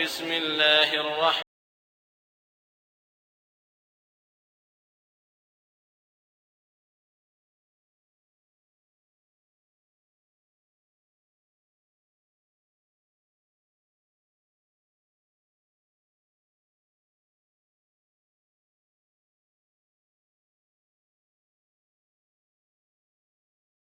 بسم الله الرحمن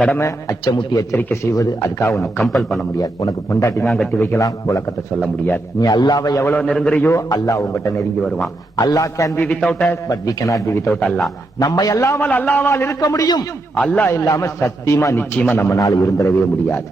கடமை அச்சமுட்டி எச்சரிக்கை செய்வது அதுக்காக உனக்கு கம்பல் பண்ண முடியாது. உனக்கு பொண்டாட்டி தான் கட்டி வைக்கலாம் உலகத்தை சொல்ல முடியாது. நீ அல்லாவை எவ்வளவு நெருங்குறியோ அல்லாஹ் உங்ககிட்ட நெருங்கி வருவான். Allah can be without us but we cannot be without Allah. நம்ம அல்லாமல் அல்லாவால் இருக்க முடியும். அல்லாஹ் இல்லாம சத்தியமா நிச்சயமா நம்மனால இருந்துடவே முடியாது.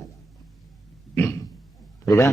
புரியுதா?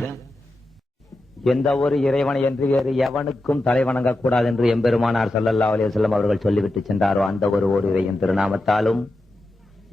எந்த ஒரு இறைவனை என்று வேறு எவனுக்கும் தலை வணங்க கூடாது என்று எம்பெருமானார் சல்லல்லா அலைஹி வஸல்லம் அவர்கள் சொல்லிவிட்டு சென்றாரோ அந்த ஒரு ஒரு இறையின் திருநாமத்தாலும்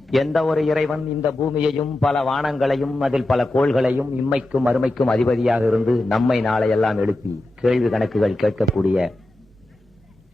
எந்த ஒரு இறைவன் இந்த பூமியையும் பல வானங்களையும் அதில் பல கோள்களையும் இம்மைக்கும் அருமைக்கும் அதிபதியாக இருந்து நம்மை நாளையெல்லாம் எழுப்பி கேள்வி கணக்குகள் கேட்கக்கூடிய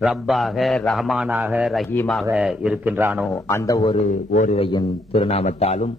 ரப்பாக ரஹமானாக ரஹீமாக இருக்கின்றானோ அந்த ஒரு ஓரிரையின் திருநாமத்தாலும்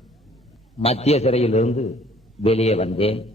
மத்திய சிறையிலிருந்து வெளியே வந்தேன்.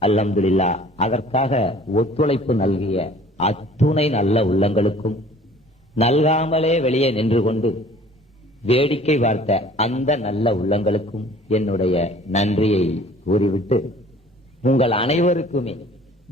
அல்லம்துல்லா அதற்காக ஒத்துழைப்பு நல்கிய அத்துணை நல்ல உள்ளங்களுக்கும் நல்காமலே வெளியே நின்று கொண்டு வேடிக்கை பார்த்த அந்த நல்ல உள்ளங்களுக்கும் என்னுடைய நன்றியை கூறிவிட்டு உங்கள் அனைவருக்குமே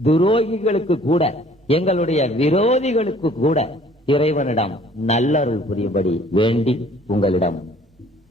துரோகிகளுக்கு கூட எங்களுடைய விரோதிகளுக்கு கூட இறைவனிடம் நல்லருள் புரியும்படி வேண்டி உங்களிடம்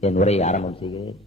என் உரை ஆரம்பம் செய்கிறேன்.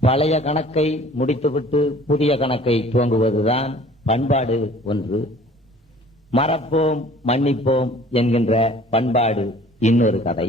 பழைய கணக்கை முடித்துவிட்டு புதிய கணக்கை துவங்குவதுதான் பண்பாடு ஒன்று. மறப்போம் மன்னிப்போம் என்கின்ற பண்பாடு இன்னொரு கதை.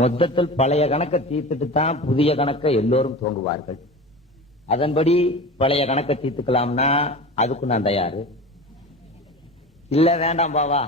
மொத்தத்தில் பழைய கணக்கை தீர்த்துட்டு தான் புதிய கணக்கை எல்லோரும் தோங்குவார்கள் அதன்படி பழைய கணக்கை தீர்த்துக்கலாம்னா அதுக்கு நான் தயாரு. இல்ல வேண்டாம் பாவா.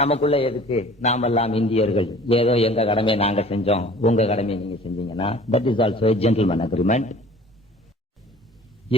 நமக்குள்ள எதுக்கு? நாமெல்லாம் இந்தியர்கள். ஏதோ எங்க கடமையை நாங்க செஞ்சோம். உங்க கடமையை நீங்க செஞ்சீங்கன்னா that is also gentleman agreement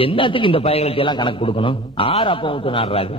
என்னத்துக்கு இந்த பயர்களுக்கு எல்லாம் கணக்கு கொடுக்கணும்? ஆறு அப்ப ஊத்து நாடுறாங்க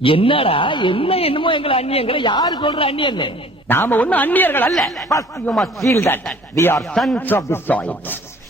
என்னடா என்ன என்னமோ எங்களை அந்நியங்களை யாரு சொல்ற அந்நியன் நாம ஒண்ணு அந்நியர்கள் அல்ல. First you must feel that we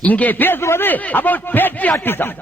இங்கே பேசுவது அபவுட் பேட்ரியாட்டிசம்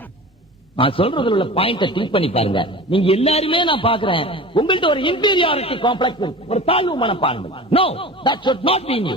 நான் சொல்றதுல உள்ள பாயிண்ட திங்க் பண்ணி பாருங்க. நீங்க எல்லாருமே நான் பாக்குறேன். உங்கள்ட்ட ஒரு இன்பீரியாரிட்டி காம்ப்ளெக்ஸ் ஒரு தாழ்வு மனப்பான்மை. No that should not be new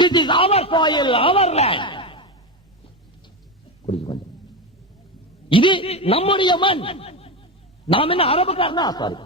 this is our soil our land குடிச்சு இது நம்முடைய மண். நாம் என்ன அரபுக்காரனா? சாரி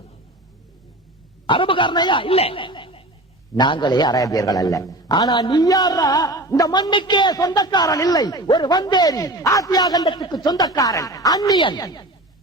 அரபுக்காரனையா இல்ல. நாங்களே அரேபியர்கள் அல்ல. ஆனா நீ யாரா இந்த மண்ணுக்கே சொந்தக்காரன் இல்லை. ஒரு வந்தேரி ஆசியா கண்டத்துக்கு சொந்தக்காரன் அந்நியன்.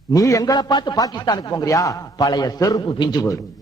நீ எங்களை பார்த்து பாகிஸ்தானுக்கு போங்கறியா? பழைய செருப்பு பிஞ்சு போயிடும்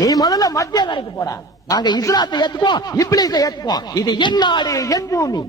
நீ முதல்ல மத்திய கரைக்கு போடா. நாங்க இஸ்லாத்தை ஏத்துக்குவோம் இப்ளீஸை ஏத்துக்குவோம். இது என் நாடு என் பூமி.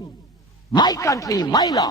My country my law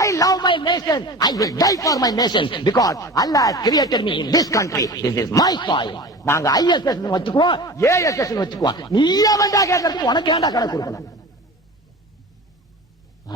I love my nation. I will die for my nation because Allah has created me in this country. This is my soil. நாங்க ஐஎஸ்எஸ் வச்சுக்குவோம் ஏஎஸ்எஸ் வச்சுக்குவோம். நீ வேண்டா கேட்கறதுக்கு உனக்கு வேண்டா கணக்கு கொடுக்கணும்?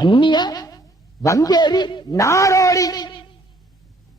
அந்நிய வந்தேரி நாரோடி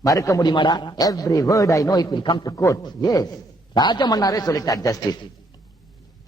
மறுக்க முடியுமாடா? Every word I know it will come to court yes ராஜமன்னாரே சொல்லிட்டார் ஜஸ்டிஸ்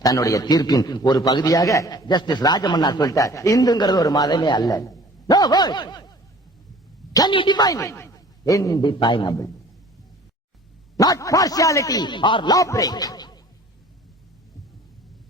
தன்னுடைய தீர்ப்பின் ஒரு பகுதியாக ஜஸ்டிஸ் ராஜமன்னார் சொல்லிட்டார். இந்துங்கிறது ஒரு மதமே அல்ல. No word. Can you define it? Indefinable. Not partiality or law break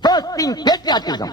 First thing, patriotism.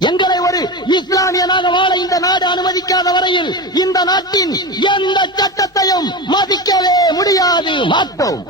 எங்களை ஒரு இஸ்லாமியனாக வாழ இந்த நாடு அனுமதிக்காத வரையில் இந்த நாட்டின் எந்த சட்டத்தையும் மதிக்கவே முடியாது மாட்டோம்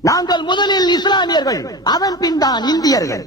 நாங்கள் முதலில் இஸ்லாமியர்கள் அதன் பின் தான் இந்தியர்கள்.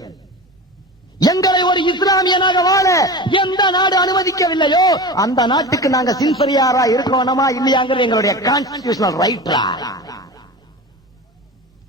எங்களை ஒரு இஸ்லாமியனாக வாழ எந்த நாடு அனுமதிக்கவில்லையோ அந்த நாட்டுக்கு நாங்க சின்சரியாரா இருக்கணுமா இல்லையாங்கிறது எங்களுடைய கான்ஸ்டிடியூஷனல் ரைட்டா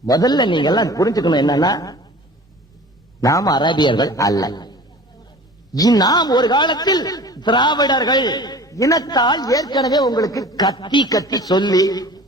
முதல்ல நீங்க எல்லாம் புரிஞ்சுக்கணும் என்னன்னா நாம் அரபியர்கள் அல்ல. நாம் ஒரு காலத்தில் திராவிடர்கள். இனத்தால் ஏற்கனவே உங்களுக்கு கத்தி கத்தி சொல்லி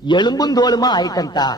எலும்புந்தோலுமா ஆயிட்டா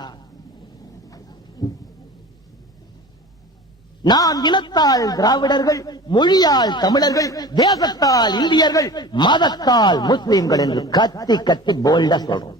நாம் இனத்தால் திராவிடர்கள் மொழியால் தமிழர்கள் தேசத்தால் இந்தியர்கள் மதத்தால் முஸ்லிம்கள் என்று கத்தி கத்தி போல்டா சொல்றோம்.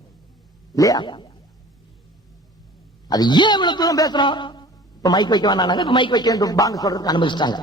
இல்லையா? அது ஏன் இவ்வளவு தூரம் பேசுறோம்? இப்ப மைக் வைக்க வேணாங்க இப்ப மைக் வைக்க பாங்க சொல்றதுக்கு அனுமதிச்சிட்டாங்க.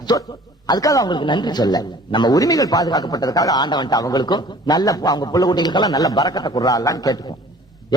அதுக்காக அவங்களுக்கு நன்றி சொல்ல. நம்ம உரிமைகள் பாதுகாக்கப்பட்டதுக்காக ஆண்டவன்ட்டு அவங்களுக்கும் நல்ல அவங்க புள்ள குட்டிகளுக்கெல்லாம் நல்ல பறக்கத்தை குடுறாங்கன்னு கேட்டுக்கோம்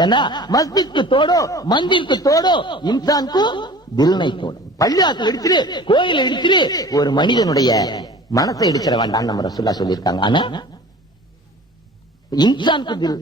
ஏன்னா மஸ்ஜித்க்கு தோடோ மந்திருக்கு தோடோ இன்சான்க்கு தில்னை தோடும் பள்ளியாசல் இடிச்சிரு கோயில் இடிச்சிரு ஒரு மனிதனுடைய மனசை இடிச்சிட வேண்டாம் நம்ம ரசுல்லா சொல்லியிருக்காங்க. ஆனா இன்சான்க்கு தில்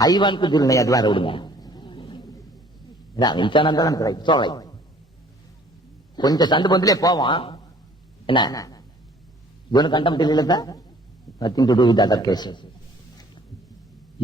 ஹைவான்க்கு தில்னை அது வேற விடுங்க இன்சானா தான் சோலை கொஞ்சம் சண்டு பந்திலே போவான். என்ன? இவனு கண்டம் இல்ல nothing to do with other case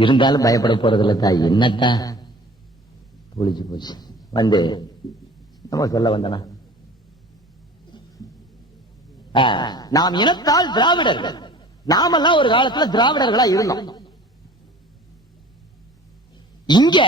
இருந்தாலும் பயப்பட போறது இல்ல தாய். என்னத்தா? புளிச்சு போச்சு. வந்து நம்ம சொல்ல வந்தனா? நாம் இனத்தால் திராவிடர்கள். நாமெல்லாம் ஒரு காலத்துல திராவிடர்களா இருந்தோம். இங்க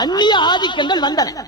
அந்நிய ஆதிக்கங்கள் வந்தன.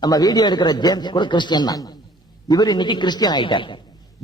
நம்ம வீடியோ எடுக்கிற ஜேம்ஸ் கூட கிறிஸ்டியன் தான். இவர் இன்னைக்கு கிறிஸ்டியன் ஆயிட்டார்.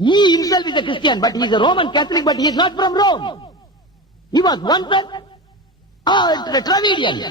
He himself is a christian but he is a roman catholic but he is not from rome. He was one.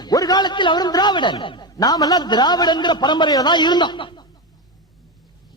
ஒரு காலத்தில் அவரும் திராவிடன். நாமெல்லாம் திராவிடங்கிற பரம்பரையில தான் இருந்தோம்.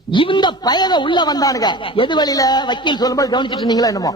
இந்த பயத உள்ள வந்தானுங்க. எது வழியில? வக்கீல் சொல்லும்போது கவனிச்சுட்டு இருந்தீங்களா என்னமோ?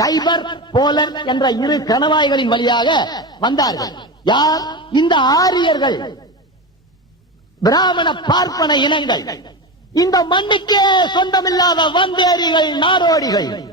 கைபர் போலன் என்ற இரு கணவாய்களின் வழியாக வந்தார்கள். யார்? இந்த ஆரியர்கள். பிராமண பார்ப்பன இனங்கள். இந்த மண்ணுக்கே சொந்தமில்லாத வந்தேரிகள் நாடோடிகள்.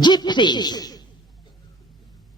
Gypsy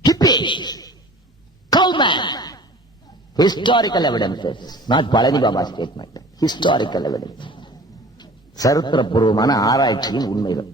hippies, cowmen. Historical evidences, not Palani Baba statement. Historical evidence. சரித்திரபூர்வமான ஆராய்ச்சியின் உண்மைகள்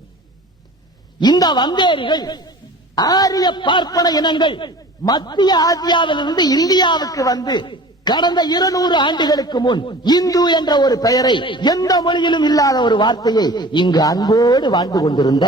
இந்த வந்தேரிகள் ஆரிய பார்ப்பன இனங்கள் மத்திய ஆசியாவிலிருந்து இந்தியாவுக்கு வந்து கடந்த இருநூறு ஆண்டுகளுக்கு முன் இந்து என்ற ஒரு பெயரை எந்த மொழியிலும் இல்லாத ஒரு வார்த்தையை இங்கு அன்போடு வாழ்ந்து கொண்டிருந்த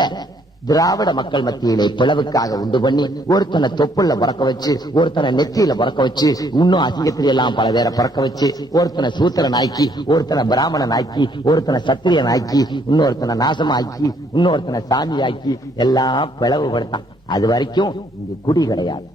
திராவிட மக்கள் மத்தியிலே பிளவுக்காக உண்டு பண்ணி ஒருத்தனை தொப்புள்ள பறக்க வச்சு ஒருத்தனை நெத்தியில பறக்க வச்சு இன்னும் அசிங்கத்தில எல்லாம் பல பேரை பறக்க வச்சு ஒருத்தனை சூத்திரன் ஆக்கி ஒருத்தனை பிராமணன் ஆக்கி ஒருத்தனை சத்திரியன் ஆக்கி இன்னொருத்தனை நாசம் ஆக்கி இன்னொருத்தனை சாமி ஆக்கி எல்லாம் பிளவுபடுத்தான். அது வரைக்கும் இங்கு குடி கிடையாது.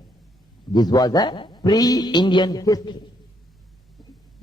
This was a pre Indian history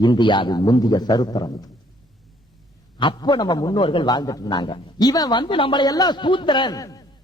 இந்தியாவின் முந்தைய சரித்திரம் இது. அப்ப நம்ம முன்னோர்கள் வாழ்ந்துட்டு இருந்தாங்க. இவன் வந்து நம்மளை எல்லாம் சூத்திரன்.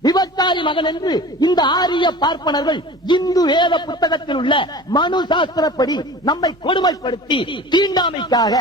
விபச்சாரி மகன் என்று இந்த ஆரிய பார்ப்பனர்கள் இந்து வேத புத்தகத்தில் உள்ள மனு சாஸ்திரப்படி நம்மை கொடுமைப்படுத்தி தீண்டாமைக்காக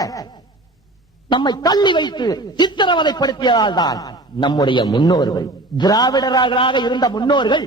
நம்மை தள்ளி வைத்து சித்திரவதைப்படுத்தியதால் தான் நம்முடைய முன்னோர்கள் திராவிடர்களாக இருந்த முன்னோர்கள்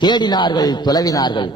தேடினார்கள் துளவினார்கள்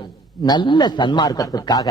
நல்ல சன்மார்க்கத்திற்காக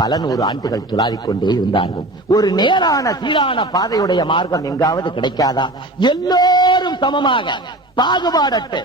பல நூறு ஆண்டுகள் துளாவிக் கொண்டே இருந்தார்கள். ஒரு நேரான சீரான பாதையுடைய மார்க்கம் எங்காவது கிடைக்காதா? எல்லோரும் சமமாக பாகுபாடற்று.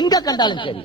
எங்க கண்டாலும் சரி.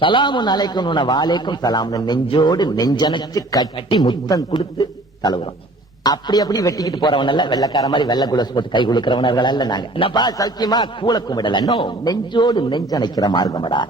சலாமுன் அலைக்கும் வாழைக்கும் சலாம்னு நெஞ்சோடு நெஞ்சனைச்சு கட்டி முத்தம் கொடுத்து தலைவரும் அப்படி அப்படி வெட்டிக்கிட்டு போறவன் அல்ல வெள்ளக்கார மாதிரி வெள்ள குலஸ் போட்டு கை குலுக்கிறவனர்கள் அல்ல நாங்க. என்னப்பா சௌக்கியமா கூல கும்பிடல நோ நெஞ்சோடு நெஞ்சனைக்கிற மார்க்கமடா.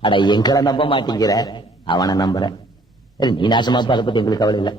அட எங்களை நம்ப மாட்டேங்கிற. அவனை நம்புறேன். நீ நாசமா அதை பத்தி எங்களுக்கு கவலை இல்ல.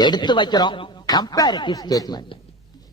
எடுத்து வைக்கிறோம் கம்பேரிட்டிவ் ஸ்டேட்மெண்ட்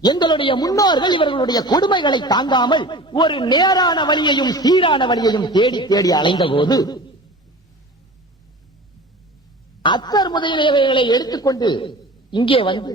எங்களுடைய முன்னோர்கள் இவர்களுடைய கொடுமைகளை தாங்காமல் ஒரு நேரான வழியையும் சீரான வழியையும் தேடி தேடி அலைந்த போது அத்தர் முதலியவைகளை எடுத்துக்கொண்டு இங்கே வந்து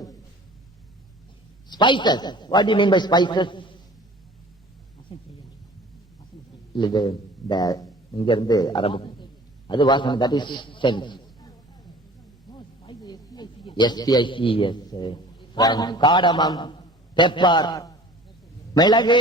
spices what you mean by spices இது இந்த இங்க இருந்து அரபு அது வாசனை that is sense S P I C E S cardamom. Pepper மிளகு.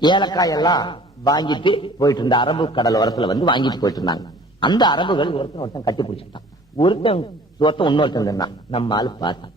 ஏலக்காய் எல்லாம் வாங்கிட்டு போயிட்டு இருந்த அரபு கடலோரத்துல வந்து வாங்கிட்டு போயிட்டு இருந்தாங்க. அந்த அரபுகள் ஒருத்தன் ஒருத்தன் கட்டி பிடிச்சிட்டான் ஒருத்தன் ஒருத்தன் இன்னொருத்தன் இருந்தான் நம்ம ஆளு பார்த்தான்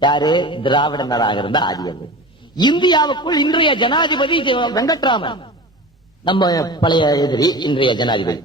யாரு? திராவிடனராக இருந்த ஆரியர்கள் இந்தியாவுக்குள் இன்றைய ஜனாதிபதி வெங்கட்ராமன். நம்ம பழைய எதிரி இன்றைய ஜனாதிபதி.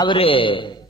அவரு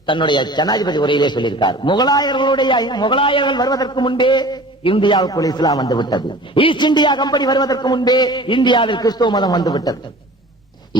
தன்னுடைய ஜனாதிபதி உரையிலே சொல்லியிருக்கார். முகலாயர்களுடைய முகலாயர்கள் வருவதற்கு முன்பே இந்தியாவுக்குள் இஸ்லாம் வந்து விட்டது ஈஸ்ட் இந்தியா கம்பெனி வருவதற்கு முன்பே இந்தியாவில் கிறிஸ்துவ மதம் வந்து விட்டது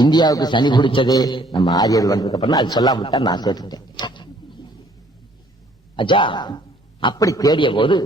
இந்தியாவுக்கு சனி பிடிச்சது நம்ம ஆரியர்கள் வந்ததுக்கு அப்புறம் அது சொல்லாம விட்டா நான் சேர்த்துட்டேன். அஜா அப்படி தேடிய போது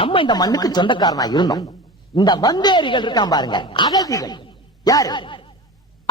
நம்ம இந்த மண்ணுக்கு சொந்தக்காரனா இருந்தோம். இந்த வந்தேரிகள் இருக்கான் பாருங்க அகதிகள். யாரு?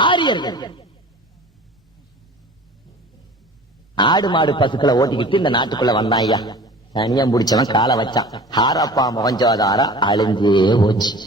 ஆரியர்கள். ஆடு மாடு பசுக்களை ஓட்டிக்கிட்டு இந்த நாட்டுக்குள்ள வந்தான் ஐயா தனியா முடிச்சவன் காலை வச்சான். ஹாரப்பா மொகஞ்சோதாரா அழிஞ்சே போச்சு.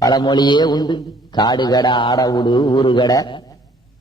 பழமொழியே உண்டு. காடு கடை ஆட விடு ஊரு கடை.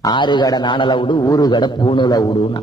ஆறு கடை நாணல விடு ஊரு கடை பூணுல விடுனா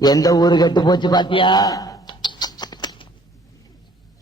எந்த ஊரு கெட்டு போச்சு பாத்தியா?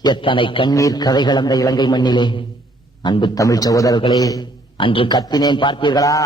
எத்தனை கண்ணீர் கதைகள் அந்த இலங்கை மண்ணிலே. அன்பு தமிழ் சகோதரர்களே அன்று கத்தினேன் பார்த்தீர்களா?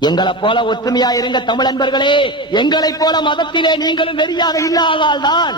எங்களை போல ஒற்றுமையா இருங்க தமிழ் அன்பர்களே. எங்களை போல மதத்திலே நீங்களும் வெறியாக இல்லாதால் தான்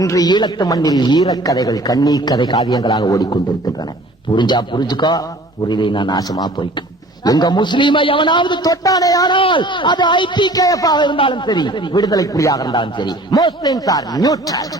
இன்று ஈழத்து மண்ணில் ஈரக்கதைகள் கண்ணீர் கதை காவியங்களாக ஓடிக்கொண்டிருக்கின்றன. புரிஞ்சா புரிஞ்சுக்கோ புரியுதை நாசமா போய்க்கும். எங்க முஸ்லீமை எவனாவது தொட்டானே ஆனால் அது ஐடி கேஃபாக இருந்தாலும் சரி விடுதலை புலியாக இருந்தாலும் சரி Muslims are neutral.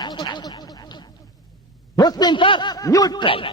Muslims are neutral.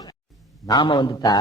நாம வந்துட்டா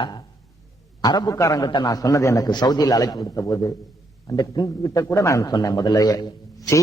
அரபுக்காரங்கிட்ட நான் சொன்னது எனக்கு சவுதியில் அழைப்பு கொடுத்த போது அந்த கிங் கிட்ட கூட நான் சொன்னேன் முதல்லயே. See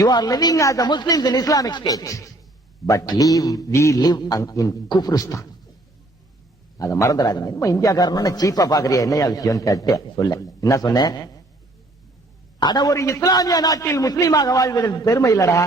you are living as a Muslims in Islamic state but leave we live in குஃப்ரிஸ்தான் அதை மறந்துடாதீங்க. ரொம்ப இந்தியாக்காரன் சீப்பா பாக்குறியா? என்னையா விஷயம் கேட்டு சொல்ல என்ன சொன்னேன்? அட ஒரு இஸ்லாமிய நாட்டில் முஸ்லீமாக வாழ்வதற்கு பெருமை இல்லடா.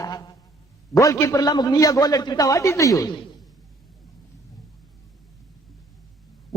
கோல் கீப்பர் இல்லாம நீயா கோல் அடிச்சுக்கிட்டா வாட்டி செய்யும் யூ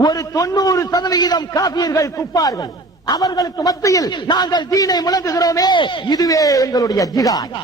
ஒரு தொண்ணூறு சதவிகிதம் காபியர்கள் குப்பார்கள். அவர்களுக்கு மத்தியில் நாங்கள் தீனை முழங்குகிறோமே இதுவே எங்களுடைய ஜிகாத்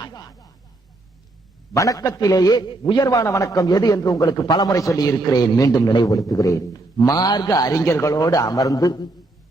வணக்கத்திலேயே உயர்வான வணக்கம் எது என்று உங்களுக்கு பலமுறை சொல்லி இருக்கிறேன் மீண்டும் நினைவுபடுத்துகிறேன். மார்க்க அறிஞர்களோடு அமர்ந்து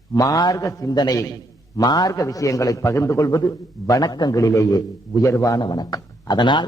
மார்க்க சிந்தனை மார்க்க விஷயங்களை பகிர்ந்து கொள்வது வணக்கங்களிலேயே உயர்வான வணக்கம். அதனால்